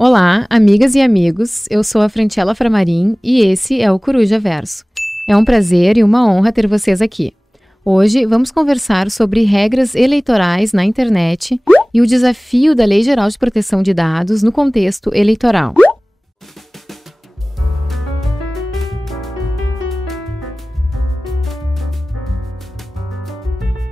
Olá, amigas e amigos. Eu sou a Frantela Framarim e esse é o Coruja Verso. É um prazer e uma honra ter vocês aqui. Hoje vamos conversar sobre regras eleitorais na internet e o desafio da Lei Geral de Proteção de Dados no contexto eleitoral.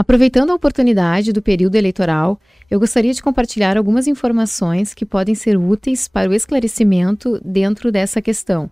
Aproveitando a oportunidade do período eleitoral, eu gostaria de compartilhar algumas informações que podem ser úteis para o esclarecimento dentro dessa questão.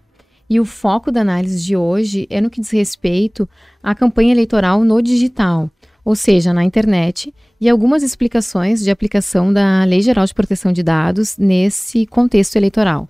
E o foco da análise de hoje é no que diz respeito à campanha eleitoral no digital, ou seja, na internet, e algumas explicações de aplicação da Lei Geral de Proteção de Dados nesse contexto eleitoral.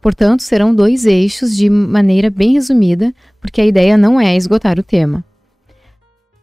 Portanto, serão dois eixos de maneira bem resumida, porque a ideia não é esgotar o tema.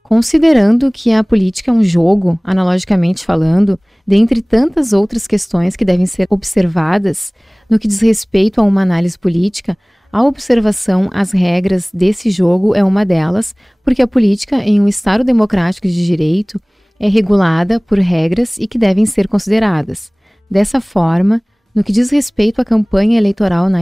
Considerando que a política é um jogo, analogicamente falando, dentre tantas outras questões que devem ser observadas no que diz respeito a uma análise política, a observação às regras desse jogo é uma delas, porque a política, em um Estado democrático de direito, é regulada por regras e que devem ser consideradas. Dessa forma, no que diz respeito à campanha eleitoral na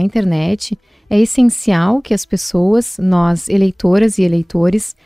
internet, é essencial que as pessoas, nós, eleitoras e eleitores,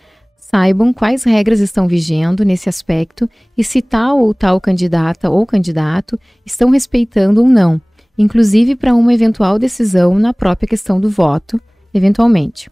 saibam quais regras estão vigendo nesse aspecto e se tal ou tal candidata ou candidato estão respeitando ou não, inclusive para uma eventual decisão na própria questão do voto, eventualmente.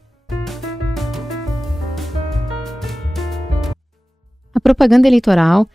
A propaganda eleitoral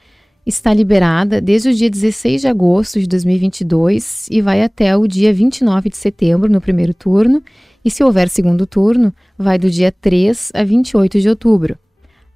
está liberada desde o dia 16 de agosto de 2022 e vai até o dia 29 de setembro no primeiro turno, e se houver segundo turno, vai do dia 3 a 28 de outubro.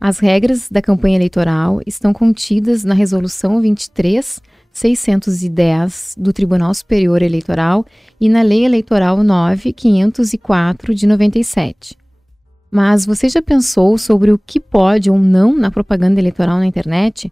As regras da campanha eleitoral estão contidas na Resolução 23.610 do Tribunal Superior Eleitoral e na Lei Eleitoral 9.504 de 97. Mas você já pensou sobre o que pode ou não na propaganda eleitoral na internet?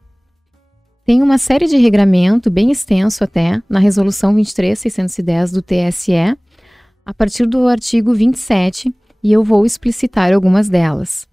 Tem uma série de regramento, bem extenso até, na Resolução 23.610 do TSE, a partir do artigo 27, e eu vou explicitar algumas delas.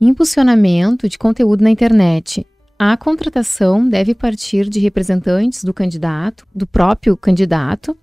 Impulsionamento de conteúdo na internet. A contratação deve partir de representantes do candidato, do próprio candidato,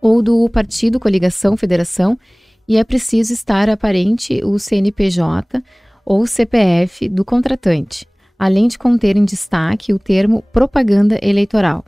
ou do partido, coligação, federação, e é preciso estar aparente o CNPJ ou CPF do contratante, além de conter em destaque o termo propaganda eleitoral.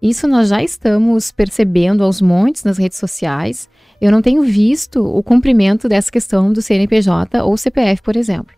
Isso nós já estamos percebendo aos montes nas redes sociais eu não tenho visto o cumprimento dessa questão do CNPJ ou CPF, por exemplo.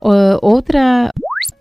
Uh, outra,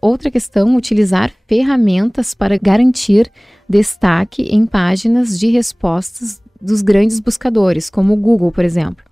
outra questão, utilizar ferramentas para garantir destaque em páginas de respostas dos grandes buscadores, como o Google, por exemplo.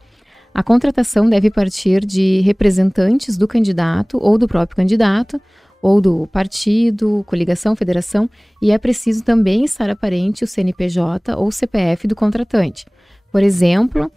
A contratação deve partir de representantes do candidato ou do próprio candidato, ou do partido, coligação, federação, e é preciso também estar aparente o CNPJ ou CPF do contratante. Por exemplo,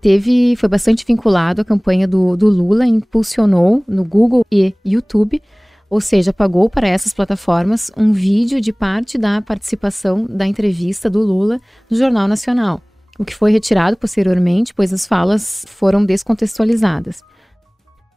teve, foi bastante vinculado à campanha do, do Lula, impulsionou no Google e YouTube, ou seja, pagou para essas plataformas um vídeo de parte da participação da entrevista do Lula no Jornal Nacional, o que foi retirado posteriormente, pois as falas foram descontextualizadas.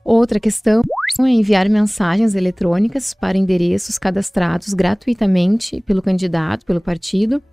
Outra questão é enviar mensagens eletrônicas para endereços cadastrados gratuitamente pelo candidato, pelo partido,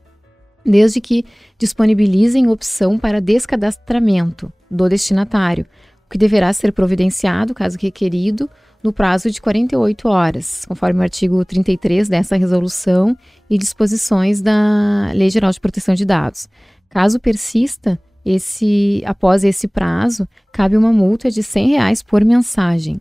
desde que disponibilizem opção para descadastramento do destinatário, o que deverá ser providenciado, caso requerido, no prazo de 48 horas, conforme o artigo 33 dessa resolução e disposições da Lei Geral de Proteção de Dados. Caso persista, esse, após esse prazo, cabe uma multa de 100 reais por mensagem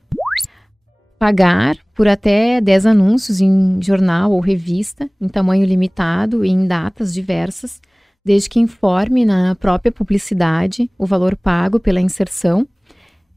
pagar por até 10 anúncios em jornal ou revista, em tamanho limitado e em datas diversas, desde que informe na própria publicidade o valor pago pela inserção.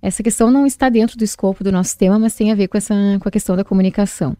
Essa questão não está dentro do escopo do nosso tema, mas tem a ver com, essa, com a questão da comunicação.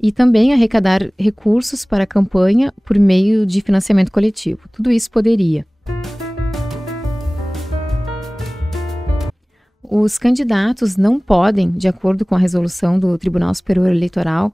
E também arrecadar recursos para a campanha por meio de financiamento coletivo. Tudo isso poderia. Os candidatos não podem, de acordo com a resolução do Tribunal Superior Eleitoral,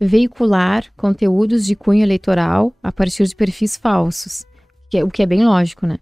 veicular conteúdos de cunho eleitoral a partir de perfis falsos, que é, o que é bem lógico, né?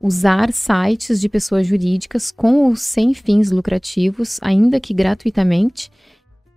Usar sites de pessoas jurídicas com ou sem fins lucrativos, ainda que gratuitamente,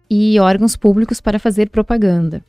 e órgãos públicos para fazer propaganda.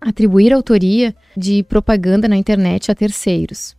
Atribuir autoria de propaganda na internet a terceiros.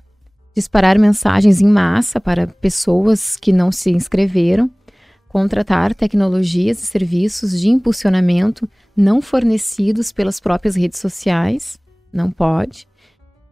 Disparar mensagens em massa para pessoas que não se inscreveram. Contratar tecnologias e serviços de impulsionamento não fornecidos pelas próprias redes sociais. Não pode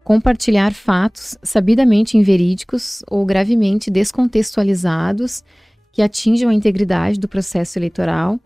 compartilhar fatos sabidamente inverídicos ou gravemente descontextualizados que atinjam a integridade do processo eleitoral,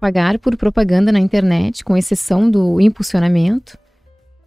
pagar por propaganda na internet, com exceção do impulsionamento.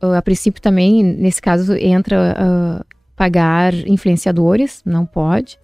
Uh, a princípio também, nesse caso, entra uh, pagar influenciadores, não pode.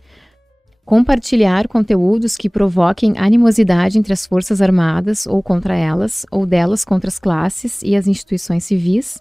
Compartilhar conteúdos que provoquem animosidade entre as Forças Armadas ou contra elas, ou delas contra as classes e as instituições civis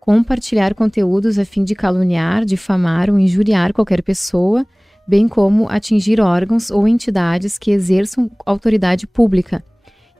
compartilhar conteúdos a fim de caluniar, difamar ou injuriar qualquer pessoa, bem como atingir órgãos ou entidades que exerçam autoridade pública.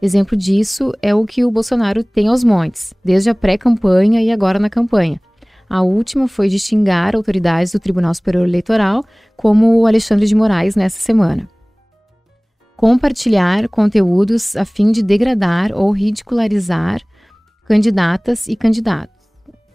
Exemplo disso é o que o Bolsonaro tem aos montes, desde a pré-campanha e agora na campanha. A última foi de xingar autoridades do Tribunal Superior Eleitoral, como o Alexandre de Moraes nessa semana. Compartilhar conteúdos a fim de degradar ou ridicularizar candidatas e candidatos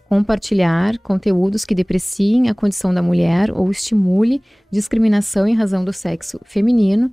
compartilhar conteúdos que depreciem a condição da mulher ou estimule discriminação em razão do sexo feminino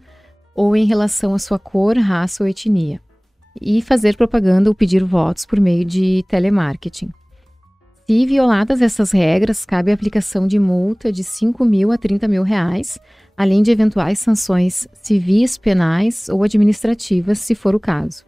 ou em relação à sua cor, raça ou etnia. E fazer propaganda ou pedir votos por meio de telemarketing. Se violadas essas regras, cabe a aplicação de multa de 5 mil a 30 mil reais, além de eventuais sanções civis, penais ou administrativas, se for o caso.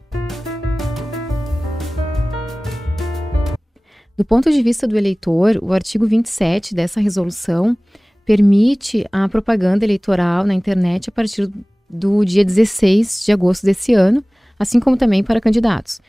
Do ponto de vista do eleitor, o artigo 27 dessa resolução permite a propaganda eleitoral na internet a partir do dia 16 de agosto desse ano, assim como também para candidatos.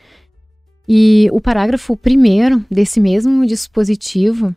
E o parágrafo 1 desse mesmo dispositivo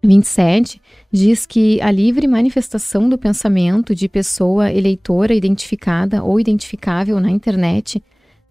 27 diz que a livre manifestação do pensamento de pessoa eleitora identificada ou identificável na internet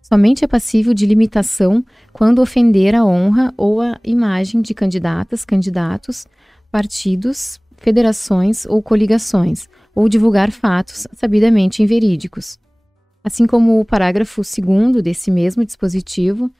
somente é passível de limitação quando ofender a honra ou a imagem de candidatas, candidatos, partidos, federações ou coligações, ou divulgar fatos sabidamente inverídicos. Assim como o parágrafo 2 desse mesmo dispositivo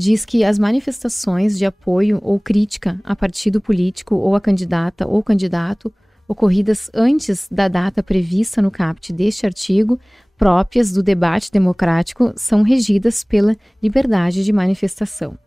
diz que as manifestações de apoio ou crítica a partido político ou a candidata ou candidato ocorridas antes da data prevista no caput deste artigo próprias do debate democrático são regidas pela liberdade de manifestação.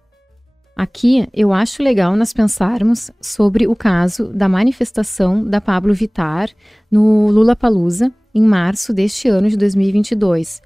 Aqui eu acho legal nós pensarmos sobre o caso da manifestação da Pablo Vitar no Lula Palusa em março deste ano de 2022,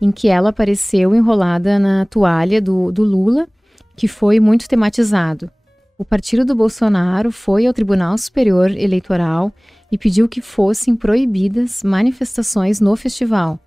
em que ela apareceu enrolada na toalha do, do Lula, que foi muito tematizado. O partido do Bolsonaro foi ao Tribunal Superior Eleitoral e pediu que fossem proibidas manifestações no festival,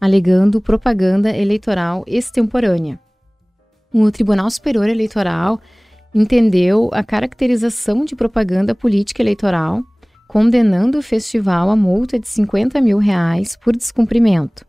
alegando propaganda eleitoral extemporânea. O Tribunal Superior Eleitoral entendeu a caracterização de propaganda política eleitoral, condenando o festival a multa de 50 mil reais por descumprimento,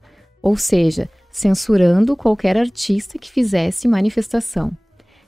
ou seja, censurando qualquer artista que fizesse manifestação.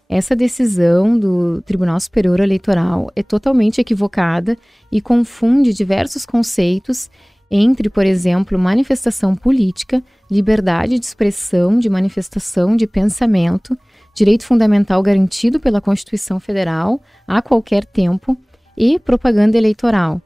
Essa decisão do Tribunal Superior Eleitoral é totalmente equivocada e confunde diversos conceitos entre, por exemplo, manifestação política, liberdade de expressão, de manifestação, de pensamento, direito fundamental garantido pela Constituição Federal a qualquer tempo e propaganda eleitoral.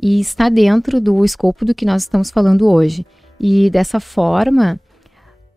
E está dentro do escopo do que nós estamos falando hoje. E dessa forma,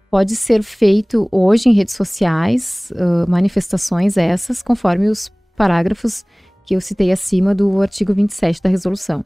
pode ser feito hoje em redes sociais, uh, manifestações essas, conforme os parágrafos que eu citei acima do artigo 27 da resolução.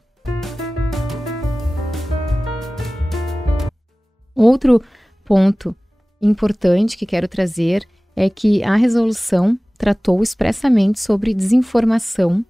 Outro ponto importante que quero trazer é que a resolução tratou expressamente sobre desinformação,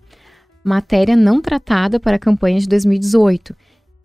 matéria não tratada para a campanha de 2018,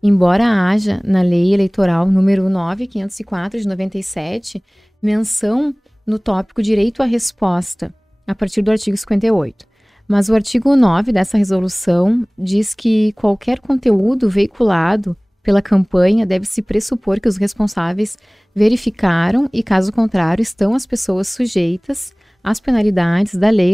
embora haja na Lei Eleitoral número 9504 de 97 menção no tópico direito à resposta, a partir do artigo 58. Mas o artigo 9 dessa resolução diz que qualquer conteúdo veiculado pela campanha, deve-se pressupor que os responsáveis verificaram e, caso contrário, estão as pessoas sujeitas às penalidades da lei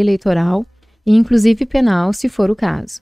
eleitoral e, inclusive, penal, se for o caso.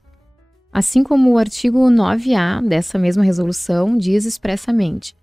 Assim como o artigo 9A dessa mesma resolução diz expressamente,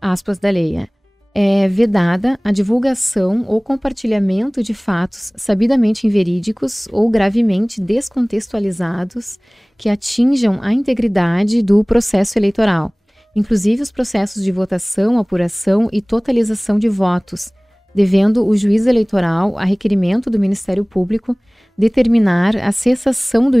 aspas da lei, é, é vedada a divulgação ou compartilhamento de fatos sabidamente inverídicos ou gravemente descontextualizados que atinjam a integridade do processo eleitoral, inclusive os processos de votação, apuração e totalização de votos, devendo o juiz eleitoral, a requerimento do Ministério Público, determinar a cessação do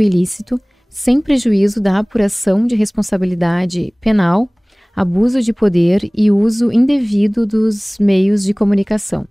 ilícito sem prejuízo da apuração de responsabilidade penal abuso de poder e uso indevido dos meios de comunicação.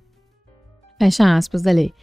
Fecha aspas da lei.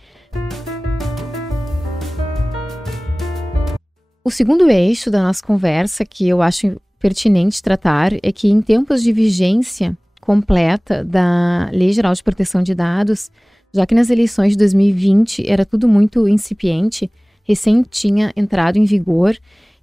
O segundo eixo da nossa conversa, que eu acho pertinente tratar, é que em tempos de vigência completa da Lei Geral de Proteção de Dados, já que nas eleições de 2020 era tudo muito incipiente, recém tinha entrado em vigor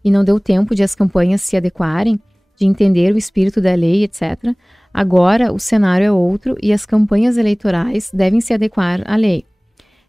e não deu tempo de as campanhas se adequarem, de entender o espírito da lei, etc. Agora o cenário é outro e as campanhas eleitorais devem se adequar à lei.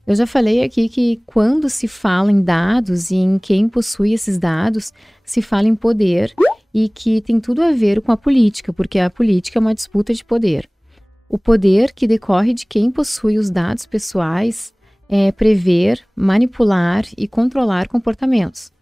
Eu já falei aqui que quando se fala em dados e em quem possui esses dados, se fala em poder e que tem tudo a ver com a política, porque a política é uma disputa de poder. O poder que decorre de quem possui os dados pessoais é prever, manipular e controlar comportamentos.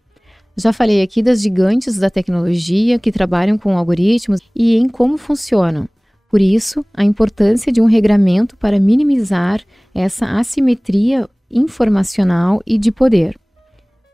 Já falei aqui das gigantes da tecnologia que trabalham com algoritmos e em como funcionam. Por isso, a importância de um regramento para minimizar essa assimetria informacional e de poder.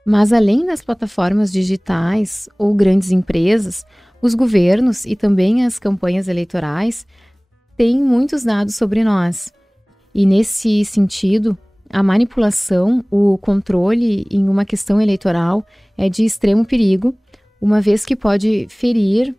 Mas além das plataformas digitais ou grandes empresas, os governos e também as campanhas eleitorais têm muitos dados sobre nós. E nesse sentido, a manipulação, o controle em uma questão eleitoral é de extremo perigo, uma vez que pode ferir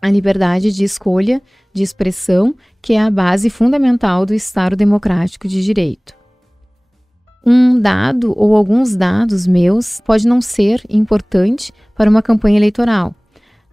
a liberdade de escolha, de expressão, que é a base fundamental do Estado democrático de direito. Um dado ou alguns dados meus pode não ser importante para uma campanha eleitoral,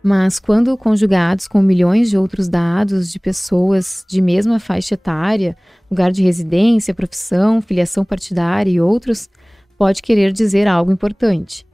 mas quando conjugados com milhões de outros dados de pessoas de mesma faixa etária, lugar de residência, profissão, filiação partidária e outros, pode querer dizer algo importante.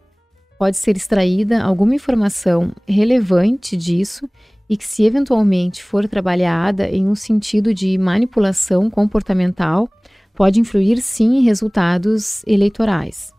Pode ser extraída alguma informação relevante disso e que, se eventualmente for trabalhada em um sentido de manipulação comportamental, pode influir sim em resultados eleitorais.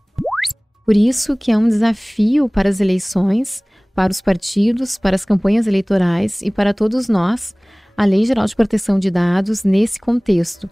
Por isso que é um desafio para as eleições para os partidos, para as campanhas eleitorais e para todos nós a Lei Geral de Proteção de Dados nesse contexto.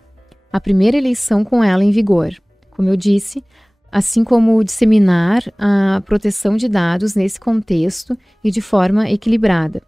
A primeira eleição com ela em vigor. Como eu disse, assim como disseminar a proteção de dados nesse contexto e de forma equilibrada.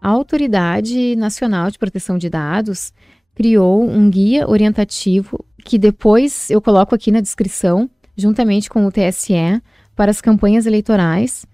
A Autoridade Nacional de Proteção de Dados criou um guia orientativo que depois eu coloco aqui na descrição, juntamente com o TSE, para as campanhas eleitorais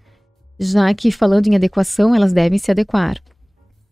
já que, falando em adequação, elas devem se adequar.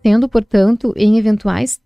Sendo, portanto, em eventuais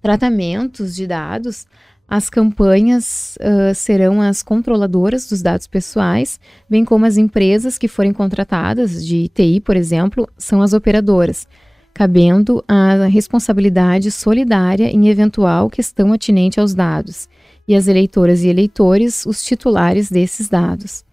tratamentos de dados, as campanhas uh, serão as controladoras dos dados pessoais, bem como as empresas que forem contratadas, de TI, por exemplo, são as operadoras, cabendo a responsabilidade solidária em eventual questão atinente aos dados, e as eleitoras e eleitores, os titulares desses dados.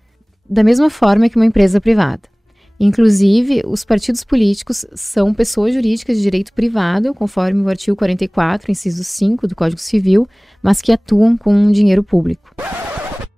Da mesma forma que uma empresa privada. Inclusive, os partidos políticos são pessoas jurídicas de direito privado, conforme o artigo 44, inciso 5 do Código Civil, mas que atuam com dinheiro público.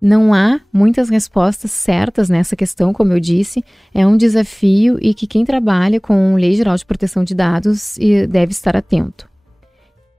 Não há muitas respostas certas nessa questão, como eu disse, é um desafio e que quem trabalha com Lei Geral de Proteção de Dados deve estar atento.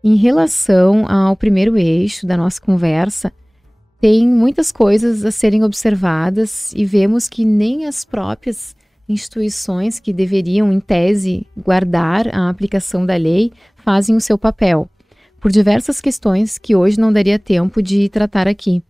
Em relação ao primeiro eixo da nossa conversa, tem muitas coisas a serem observadas e vemos que nem as próprias instituições que deveriam, em tese, guardar a aplicação da lei fazem o seu papel, por diversas questões que hoje não daria tempo de tratar aqui.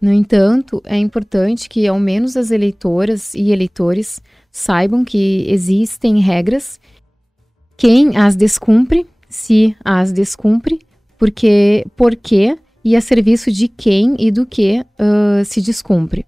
No entanto, é importante que ao menos as eleitoras e eleitores saibam que existem regras, quem as descumpre, se as descumpre, porque, por quê e a serviço de quem e do que uh, se descumpre.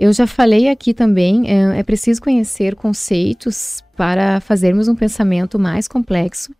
Eu já falei aqui também, é, é preciso conhecer conceitos para fazermos um pensamento mais complexo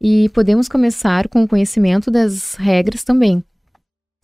e podemos começar com o conhecimento das regras também,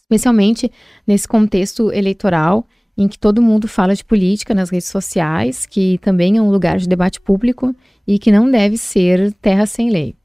especialmente nesse contexto eleitoral em que todo mundo fala de política nas redes sociais, que também é um lugar de debate público e que não deve ser terra sem lei.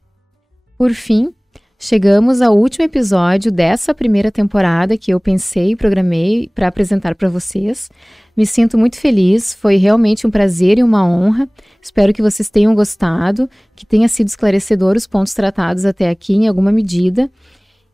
Por fim, chegamos ao último episódio dessa primeira temporada que eu pensei e programei para apresentar para vocês. Me sinto muito feliz, foi realmente um prazer e uma honra. Espero que vocês tenham gostado, que tenha sido esclarecedor os pontos tratados até aqui em alguma medida.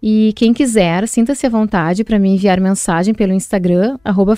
E quem quiser, sinta-se à vontade para me enviar mensagem pelo Instagram, arroba.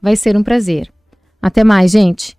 Vai ser um prazer. Até mais, gente!